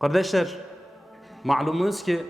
Kardeşler, malumunuz ki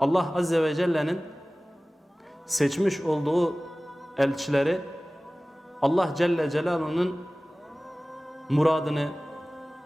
Allah Azze ve Celle'nin seçmiş olduğu elçileri Allah Celle Celaluhu'nun muradını,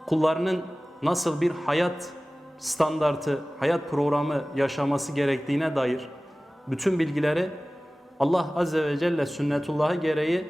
kullarının nasıl bir hayat standartı, hayat programı yaşaması gerektiğine dair bütün bilgileri Allah Azze ve Celle sünnetullahı gereği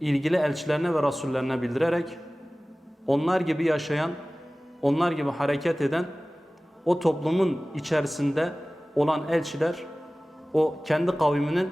ilgili elçilerine ve rasullerine bildirerek onlar gibi yaşayan, onlar gibi hareket eden o toplumun içerisinde olan elçiler o kendi kavminin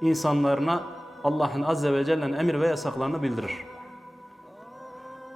insanlarına Allah'ın Azze ve Celle'nin emir ve yasaklarını bildirir.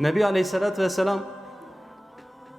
Nebi Aleyhisselatü Vesselam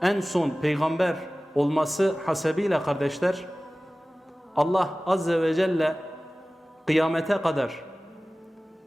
en son peygamber olması hasebiyle kardeşler Allah Azze ve Celle kıyamete kadar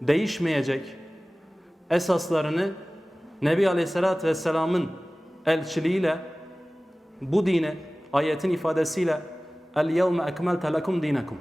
değişmeyecek esaslarını Nebi Aleyhisselatü Vesselam'ın elçiliğiyle bu dini ayetin ifadesiyle El yevme ekmelte lekum dinekum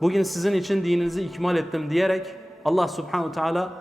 Bugün sizin için dininizi ikmal ettim diyerek Allah Subhanahu Teala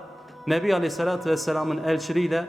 Nebi Aleyhisselatü Vesselam'ın elçiliğiyle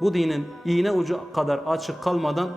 bu dinin iğne ucu kadar açık kalmadan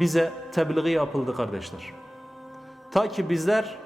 bize tebliği yapıldı kardeşler. Ta ki bizler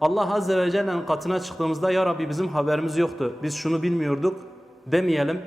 Allah Azze ve Celle'nin katına çıktığımızda ya Rabbi bizim haberimiz yoktu. Biz şunu bilmiyorduk demeyelim.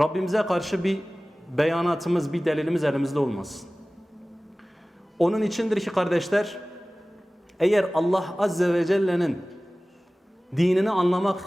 Rabbimize karşı bir beyanatımız, bir delilimiz elimizde olmasın. Onun içindir ki kardeşler eğer Allah Azze ve Celle'nin dinini anlamak,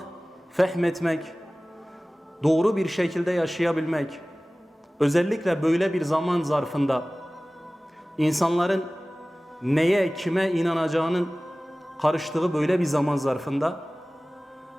fehmetmek, doğru bir şekilde yaşayabilmek, özellikle böyle bir zaman zarfında insanların neye, kime inanacağının karıştığı böyle bir zaman zarfında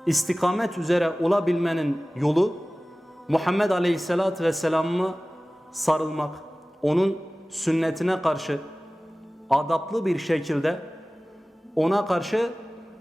istikamet üzere olabilmenin yolu Muhammed Aleyhisselatü Vesselam'ı sarılmak, onun sünnetine karşı adaplı bir şekilde ona karşı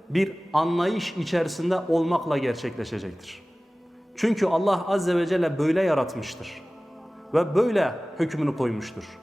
bir anlayış içerisinde olmakla gerçekleşecektir. Çünkü Allah Azze ve Celle böyle yaratmıştır ve böyle hükmünü koymuştur.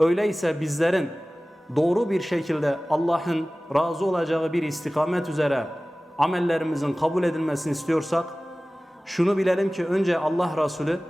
Öyleyse bizlerin doğru bir şekilde Allah'ın razı olacağı bir istikamet üzere amellerimizin kabul edilmesini istiyorsak şunu bilelim ki önce Allah Resulü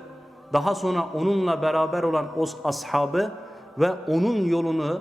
daha sonra onunla beraber olan o ashabı ve onun yolunu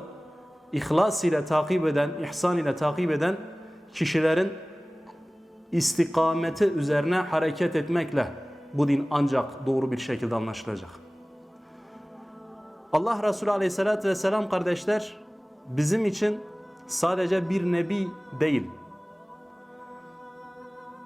ihlas ile takip eden, ihsan ile takip eden kişilerin istikameti üzerine hareket etmekle bu din ancak doğru bir şekilde anlaşılacak. Allah Resulü Aleyhisselatü Vesselam kardeşler bizim için sadece bir nebi değil.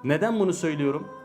Neden bunu söylüyorum?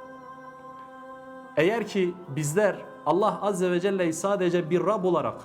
Eğer ki bizler Allah Azze ve Celle'yi sadece bir Rab olarak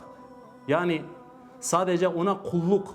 yani sadece ona kulluk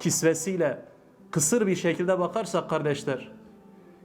kisvesiyle kısır bir şekilde bakarsak kardeşler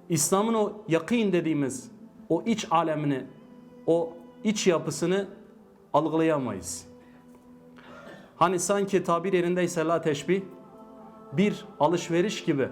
İslam'ın o yakin dediğimiz o iç alemini o iç yapısını algılayamayız. Hani sanki tabir yerindeyse la teşbih bir alışveriş gibi.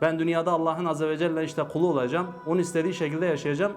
Ben dünyada Allah'ın Azze ve Celle işte kulu olacağım. Onun istediği şekilde yaşayacağım.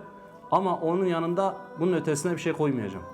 Ama onun yanında bunun ötesine bir şey koymayacağım.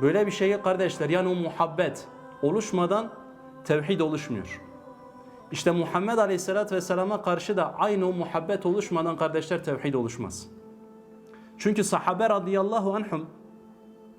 Böyle bir şeyi kardeşler yani o muhabbet oluşmadan tevhid oluşmuyor. İşte Muhammed Aleyhisselatü Vesselam'a karşı da aynı o muhabbet oluşmadan kardeşler tevhid oluşmaz. Çünkü sahabe radıyallahu anhum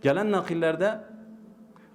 gelen nakillerde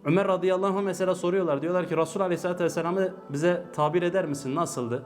Ömer radıyallahu anh mesela soruyorlar. Diyorlar ki Resul aleyhisselatü vesselam'ı bize tabir eder misin? Nasıldı?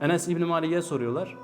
Enes İbni Malik'e soruyorlar.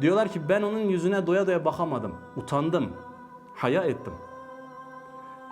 Diyorlar ki ben onun yüzüne doya doya bakamadım. Utandım. Haya ettim.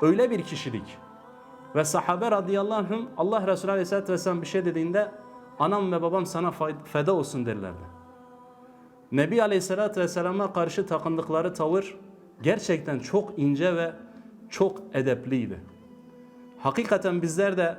Öyle bir kişilik. Ve sahabe radıyallahu anh Allah Resulü aleyhisselatü vesselam bir şey dediğinde anam ve babam sana feda olsun derlerdi. Nebi aleyhisselatü vesselama karşı takındıkları tavır gerçekten çok ince ve çok edepliydi. Hakikaten bizler de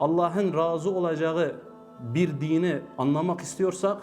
Allah'ın razı olacağı bir dini anlamak istiyorsak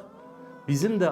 bizim de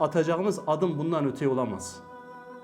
atacağımız adım bundan öte olamaz.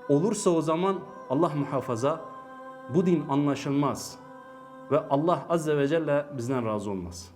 Olursa o zaman Allah muhafaza bu din anlaşılmaz ve Allah azze ve celle bizden razı olmaz.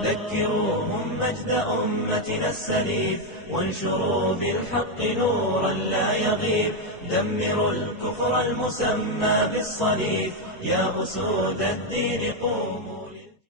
ذكروهم مجد أمتنا السليف وانشروا بالحق نورا لا يغيب دمروا الكفر المسمى بالصليب يا أسود الدين قوموا